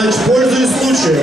Значит, пользуясь случаем,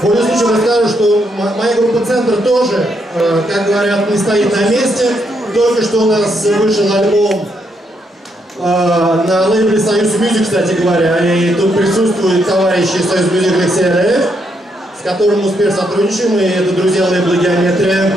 пользуясь случаем, расскажу, что моя группа «Центр» тоже, э, как говорят, не стоит на месте. Только что у нас вышел альбом э, на лейбле «Союз Мюзик», кстати говоря, и тут присутствуют товарищи «Союз Мюзик» Алексей РФ, с которым мы успешно сотрудничаем, и это друзья лейбла «Геометрия».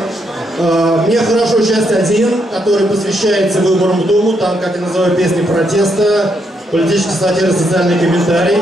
Э, мне хорошо часть один, который посвящается выборам в Думу, там, как я называю, песни протеста, политические сатиры, социальные комментарии.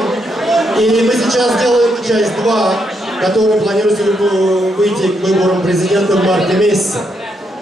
И мы сейчас делаем часть 2, которая планируется выйти к выборам президента в марте месяце.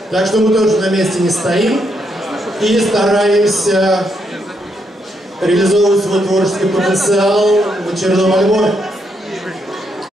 Так что мы тоже на месте не стоим и стараемся реализовывать свой творческий потенциал в очередном альбоме.